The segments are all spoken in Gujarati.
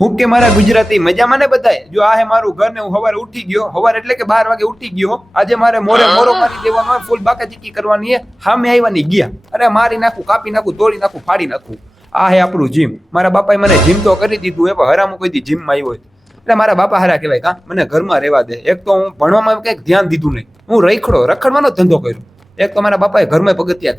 હું કે મારા ગુજરાતી મજામાં ને બધાય? જો આ હે મારું ઘર ને હું સવારે ઉઠી ગયો સવારે એટલે કે બાર વાગે ઉઠી ગયો આજે મારે મોરે મોરો મારી દેવાનો હોય ફૂલ બાકા ચીકી કરવાની હે સામે આવ્યા ગયા. અરે મારી નાખું કાપી નાખું તોડી નાખું ફાડી નાખું. આ હે આપણું જીમ. મારા બાપાએ મને જીમ તો કરી દીધું એ પણ હરામું કોઈ દી જીમમાં આવ્યો હોય. એટલે મારા બાપા હારા કહેવાય કા મને ઘરમાં રહેવા દે. એક તો હું ભણવામાં કંઈક ધ્યાન દીધું નહીં. હું રખડો રખડવાનો ધંધો કર્યો. એક તો મારા બાપાએ ઘરમાં પગથિયા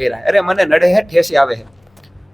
કર્યા. અરે મને નડે હે ઠેસી આવે હે.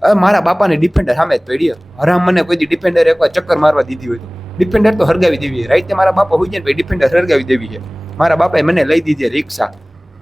મારા બાપાને ડિફેન્ડર સામે જ પડી હરામ મને કોઈ ડિફેન્ડર એકવાર ચક્કર મારવા દીધી હોય તો. ડિફેન્ડર તો હરગાવી દેવી છે. રાઈતે મારા બાપા હોય છે ભાઈ ડિફેન્ડર હરગાવી દેવી છે. મારા બાપાએ મને લઈ દીધી રિક્ષા.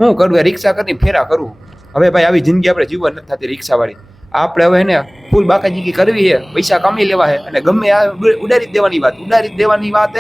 હું કરું રિક્ષા કરીને ફેરા કરું. હવે ભાઈ આવી જિંદગી આપણે જીવન નથી થતી રિક્ષાવાળી. આપણે હવે એને ફૂલ બાકાજીકી કરવી છે. પૈસા કમાઈ લેવા છે. અને ગમે આ ઉડારી દેવાની વાત. ઉડારી દેવાની વાત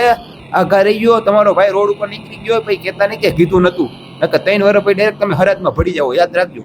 આ ઘરે ગયો. તમારો ભાઈ રોડ ઉપર નીકળી ગયો ભાઈ કહેતા નહીં કે કીધું નહોતું નકર ત્રણ વર્ષ પછી ડાયરેક્ટ તમે હરાજમાં ભળી જાઓ. યાદ રાખજો.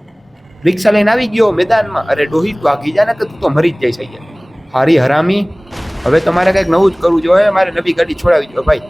રિક્ષા લઈને આવી ગયો, મેદાનમાં. અરે, ડોહી, તું આગી જા ને કે તું તો મરી જ જઈશ અહીંયા? હારી હરામી. હવે તમારે કંઈક નવું જ કરવું જોઈએ મારે નવી ગાડી છોડાવી જોઈએ, ભાઈ.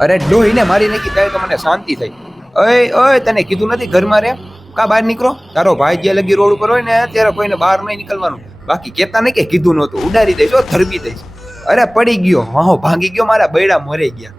અરે, ડોહીને મારી નાખી, ત્યારે તો મને શાંતિ થઈ. અય અય, તને કીધું નથી ઘરમાં રે? કા બહાર નીકળો? તારો ભાઈ જે લગી રોડ ઉપર હોય ને, ત્યારે કોઈને બહાર નહીં નીકળવાનું. બાકી કહેતા નહીં કે કીધું નહોતું, ઉડાડી દઈશ ધરબી દઈશ. અરે, પડી ગયો હા ભાંગી ગયો, મારા બૈડા મરી ગયા.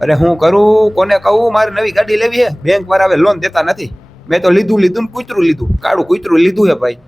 અરે, હું કરું? કોને કહું? મારે નવી ગાડી લેવી છે બેંક વાળા હવે લોન દેતા નથી. મેં તો લીધું લીધું ને કૂતરું લીધું. કાળું કૂતરું લીધું હે ભાઈ.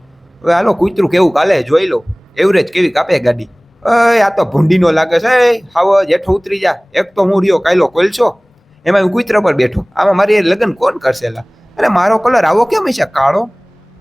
હવે હાલો, કૂતરું કેવું કાલે? જોઈ લો. એવરેજ કેવી કાપે ગાડી? અય, આ તો ભૂંડીનો લાગે છે હાવ જેઠો ઉતરી જા. એક તો હું રહ્યો કાયલો કોલછો. એમાં હું કૂતરા પર બેઠો. આમાં મારી લગ્ન કોણ કરશે લા? અરે મારો કલર આવો કેમ છે કાળો?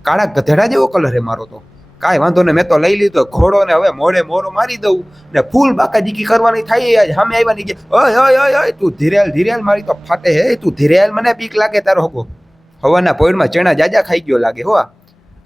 કાળા ગધેડા જેવો કલર હે મારો તો. કાંઈ વાંધો ને મેં તો લઈ લીધો. ઘોડો ને હવે મોડે મોરો મારી દઉં. ને ફૂલ બાકાજીકી કરવાની થાય આજ. સામે આવ્યા કે ઓય ઓય ઓય તું ધીરેલ ધીરેલ મારી તો ફાટે હે. તું ધીરેલ મને બીક લાગે તારો હગો. હવાના પોઈડમાં ચણા જાજા ખાઈ ગયો લાગે હો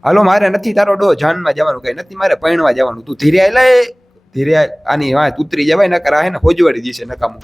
હાલો, મારે નથી તારો ડો, જાનમાં જવાનું કઈ નથી, મારે પૈણવા જવાનું. તું ધીરે લે ધીરે. આની વાત ઉતરી જવાય, નકર આ હે ને હોજવાડી દીશે નકામું.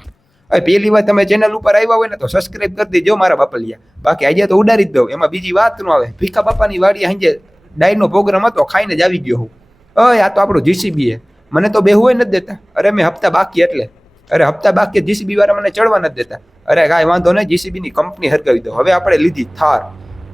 હવે પેલી વાર તમે ચેનલ ઉપર આવ્યા હોય ને, તો સબસ્ક્રાઇબ કરી દેજો મારા બાપલિયા. બાકી આજે તો ઉડાડી જ દઉં. એમાં બીજી વાતનું આવે. ભીખા બાપાની વાડી સાંજે ડાયનો પ્રોગ્રામ હતો, ખાઈને જ આવી ગયો હું. અય, આ તો આપણું જીસીબી એ. મને તો બે હોય નથી દેતા. અરે મેં હપ્તા બાકી એટલે. અરે, હપ્તા બાકી જીસીબી વાળા મને ચડવા નથી દેતા. અરે કાંઈ વાંધો નહીં જીસીબીની કંપની હરગાવી દો હવે આપણે લીધી થાર.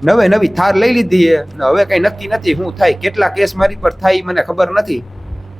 નવે નવી થાર લઈ લીધી છે હવે કંઈ નક્કી નથી શું થાય, કેટલા કેસ મારી પર થાય મને ખબર નથી.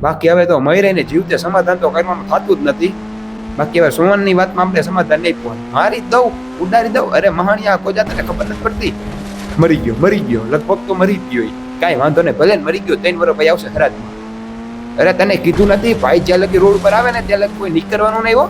બાકી હવે તો મયરેને જીવતે સમાધાન તો કરવામાં થતું જ નથી. બાકી હવે સુમનની વાતમાં આપણે સમાધાન નહીં પહોંચ મારી દઉં, ઉડાડી દઉં. અરે મહાણિયા કોજા તને ખબર નથી પડતી. મરી ગયો મરી ગયો. લગભગ તો મરી ગયો કાંઈ વાંધો નહીં, ભલે મરી ગયો, ત્રણ વર્ષ પછી આવશે હરાજમાં. અરે તને કીધું નથી ભાઈ જ્યાં લગી રોડ ઉપર આવે ને, ત્યાં લગી કોઈ નીકળવાનું નહીં હો.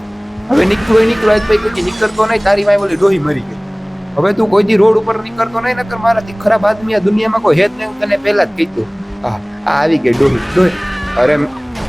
હવે નીકળું હોય નીકળું હોય પછી કોઈ નીકળતો નહીં, તારી માય બોલી ડોહી મરી ગઈ. હવે તું કોઈ દી રોડ ઉપર નીકળતો નહીં, નકર મારાથી ખરાબ આદમી આ દુનિયામાં કોઈ હેત નહીં તને પહેલા જ કહી દઉં. હા આ આવી ગઈ ડોહી ડોહી. અરે,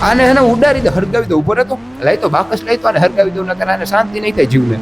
આને હેને ઉડાડી દે હરગાવી દો ઊભો રહેતો. લઈ તો બાકસ લઈ તો આને હરગાવી દઉં, નકર આને શાંતિ નહીં થાય જીવને.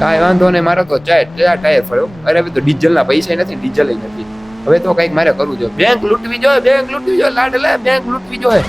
કાંઈ વાંધો નહીં, મારો તો ચાર ટાયર ફર્યો અરે, હવે તો ડીઝલના પૈસા નથી, ડીઝલ નથી. હવે તો કંઈક મારે કરવું જોઈએ. બેંક લૂંટવી જોઈએ, બેંક લૂંટવી જોઈએ લાડલે બેંક લૂંટવી જોઈએ.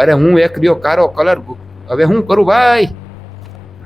અરે, હું એક રહ્યો કારો કલર હવે હું કરું, ભાઈ?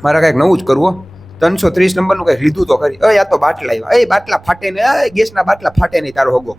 મારે કંઈક નવું જ કરવું ત્રણસો ત્રીસ નંબરનું કંઈક લીધું તો ખરી. અય, આ તો બાટલા આવ્યા. એ બાટલા ફાટે ને એ ગેસના બાટલા ફાટે નહીં તારો હગો.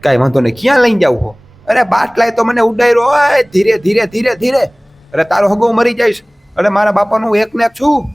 કાંઈ વાંધો નહીં. ક્યાં લઈને જાવ હો? અરે બાટલાય તો મને ઉડાયરો. એ ધીરે ધીરે ધીરે ધીરે. અરે, તારો હગો હું મરી જઈશ. અરે, મારા બાપાનું એક ને એક છું.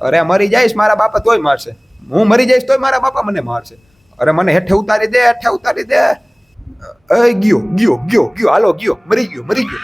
અરે, મરી જઈશ, મારા બાપા તોય મારશે. હું મરી જઈશ, તોય મારા બાપા મને મારશે. અરે, મને હેઠે ઉતારી દે, હેઠે ઉતારી દે. એ ગયો ગયો ગયો ગયો. હાલો, ગયો. મરી ગયો મરી ગયો.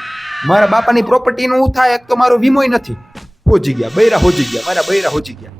મારા બાપાની પ્રોપર્ટીનું હું થાય, એક તો મારો વીમોય નથી. હોજી ગયા બૈરા હોજી ગયા મારા બૈરા હોજી ગયા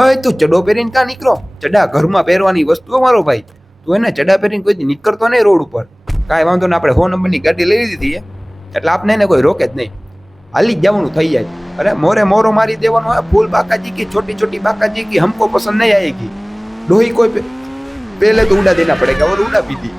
અય તું ચડો પહેરીને ક્યાં નીકળો ચડા ઘરમાં પહેરવાની વસ્તુઓ મારો ભાઈ તું એને ચડા પહેરીને કોઈ દી નીકળતો નહીં રોડ ઉપર કાંઈ વાંધો ને આપણે સો નંબરની ગાડી લઈ લીધી છે એટલે આપણે એને કોઈ રોકે જ નહીં હાલી જ જવાનું થઈ જાય અરે મોરે મોરો મારી દેવાનો હોય ફૂલ બાકાજી કી છોટી છોટી બાકાજી કી हमको पसंद नहीं आएगी डोही कोई पे- पहले तो उड़ा देना पड़ेगा और उड़ा भी दी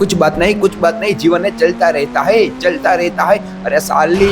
कुछ बात नहीं कुछ बात नहीं जीवन में चलता रहता है चलता रहता है अरे साली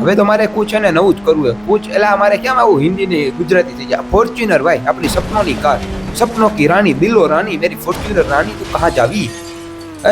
હવે તો મારે કુછ એને નવું જ કરવું છે. કુછ એટલે અમારે કેમ આવું હિન્દી ને ગુજરાતી થઈ જાય? ફોર્ચ્યુનર ભાઈ, આપણી સપનોની કાર. સપનો કી રાણી દિલો રાણી, મેરી ફોર્ચ્યુનર રાણી, તું કહા જાવી?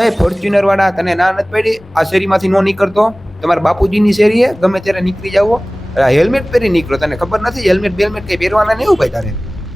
એ ફોર્ચ્યુનર વાળા, તને ના નથી પડી? આ શેરીમાંથી નો નીકળતો? તમારા બાપુજીની શેરી હે? ગમે ત્યારે નીકળી જાવો હેલ્મેટ પહેરી નીકળો. તને ખબર નથી હેલ્મેટ બેલમેટ કઈ પહેરવાના નહીં ભાઈ તારે?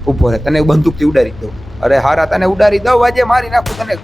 ઊભો રહે. તને બંદૂકથી ઉડાડી દઉં. અરે હારા, તને ઉડાડી દઉં. આજે મારી નાખું તને.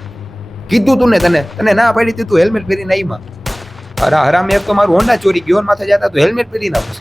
કીધું તું ને તને. તને ના પાડી તું હેલ્મેટ પહેરીને આવીમાં અરે હરામે એક તો મારું હોન્ડા ચોરી ગયો ને માથે જતા તો હેલ્મેટ પહેરી નાખું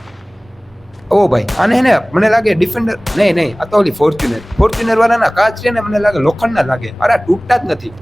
ઓ ભાઈ, અને હે ને મને લાગે ડિફેન્ડર નહીં નહીં, આ તો ઓલી ફોર્ચ્યુનર ફોર્ચ્યુનર વાળાના કાચ છે ને મને લાગે લોખંડના લાગે. અરે તૂટતા જ નથી.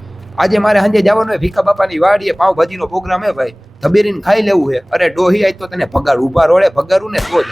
આજે મારે સાંજે જવાનું હોય ભીખા બાપાની વાડીએ, પાઉભાજીનો પ્રોગ્રામ હે ભાઈ. ધબેરીને ખાઈ લેવું છે અરે ડોહી આજ તો તને ભગાડ, ઊભા રોડે ભગાડું ને તો જ.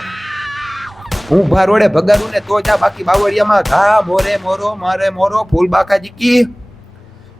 હું ઊભા રોડે ભગાડું ને તો જા બાકી બાવળિયામાં ઘા, મોરે મોરો, મારે મોરો ફૂલ બાકા જીકી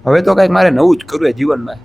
હવે તો કંઈક મારે નવું જ કરવું જીવનમાં.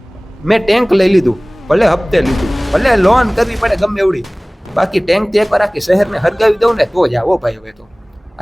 મેં ટેન્ક લઈ લીધું. ભલે હપ્તે લીધું, ભલે લોન કરવી પડે ગમે એવડી. બાકી ટેન્ક તે એકવાર આખી શહેરને હરગાવી દઉં ને તો જ આવો ભાઈ હવે તો.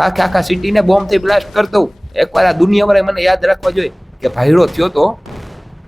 આખા આખા સિટીને બોમ્બથી બ્લાસ્ટ કરતો એકવાર આ દુનિયાવાળાએ મને યાદ રાખવા જોઈએ કે ભાઈડો થયો તો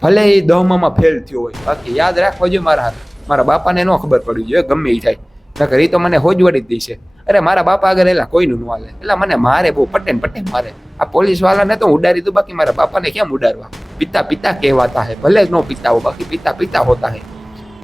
ભલે એ દહમામાં ફેલ થયો હોય, બાકી યાદ રાખવા જોઈએ મારા મારા બાપાને ન ખબર પડવી જોઈએ, ગમે એ થાય. નકર એ તો મને હોજવડી જ દેશે. અરે મારા બાપા આગળ એલા કોઈનું ન હાલે. એટલે મને મારે બહુ પટેન પટેન મારે. આ પોલીસ વાળાને તો ઉડાડી દઉં, બાકી મારા બાપાને કેમ ઉડાડવા? પિતા પિતા કહેવાતા હે. ભલે ન પિતા હો બાકી પિતા પિતા હોતા હે.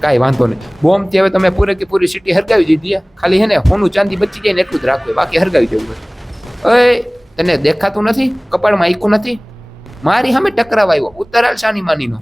કાંઈ વાંધો નહીં. બોમ્બથી હવે તમે પૂરે કે પૂરી સિટી હરગાવી દીધી. ખાલી હે ને સોનું ચાંદી બચી જાય ને એટલું જ રાખવું બાકી હરગાવી દેવું હોય તને દેખાતું નથી? કપાળમાં આઈકું નથી? મારી સામે ટકરાવ આવ્યો. ઉત્તરાલ શાની માનીનો.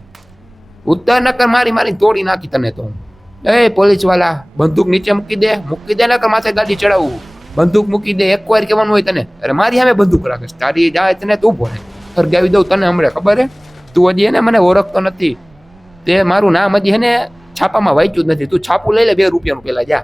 ઉત્તર નકર મારી મારી તોડી નાખી તને તો એ પોલીસવાળા બંદૂક નીચે મૂકી દે. મૂકી દે નકર માથે ગાડી ચડાવવું બંદૂક મૂકી દે. એક વાર કહેવાનું હોય તને. અરે મારી સામે બંદૂક રાખે તારી જાય તને તું ભરે હરગાવી દઉં તને હમણાં. ખબર હે? તું હજી એને મને ઓળખતો નથી. તે મારું નામ હજી એને છાપામાં વાંચ્યું જ નથી. તું છાપું લઈ લે, બે રૂપિયાનું પેલા જા.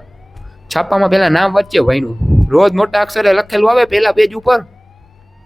છાપામાં પેલા નામ વચ્ચે વાયનું. રોજ મોટા અક્ષરે લખેલું આવે પેલા પેજ ઉપર.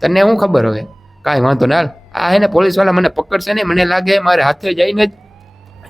તને શું ખબર હવે? કાંઈ વાંધો ના આ એને પોલીસવાળા મને પકડશે ને મને લાગે મારે હાથે જઈને જ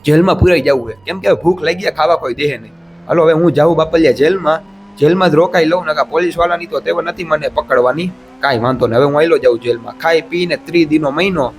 જેલમાં પુરાઈ જવું છે. કેમ કે ભૂખ લાગી ગયા ખાવા કોઈ દેહે નહીં. હલો, હવે હું જાઉં બાપલિયા જેલમાં. જેલમાં જ રોકાઈ લઉં નકા પોલીસવાળાની તો તેવ નથી મને પકડવાની. કાંઈ વાંધો નહીં હવે હું આવેલો જાઉં જેલમાં. ખાઈ પીને ત્રી દિનો મહિનો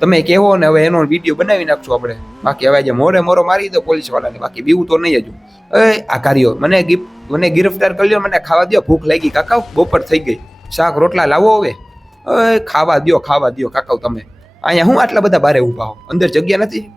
તમે કહેવો ને હવે એનો વીડિયો બનાવી નાખશું આપણે. બાકી હવે જે મોરે મોરો મારી દો પોલીસ વાળાને બાકી બીવું તો નહીં હજુ. એ, આ કાર્યો. મને ગિફ્ટ મને ગિરફ્તાર કરી લ્યો મને ખાવા દ્યો. ભૂખ લાગી. કાકા બપોર થઈ ગઈ. શાક, રોટલા લાવો હવે. એ, ખાવા દ્યો ખાવા દ્યો. કાકા તમે. અહીંયા હું આટલા બધા બારે ઊભા હો? અંદર જગ્યા નથી?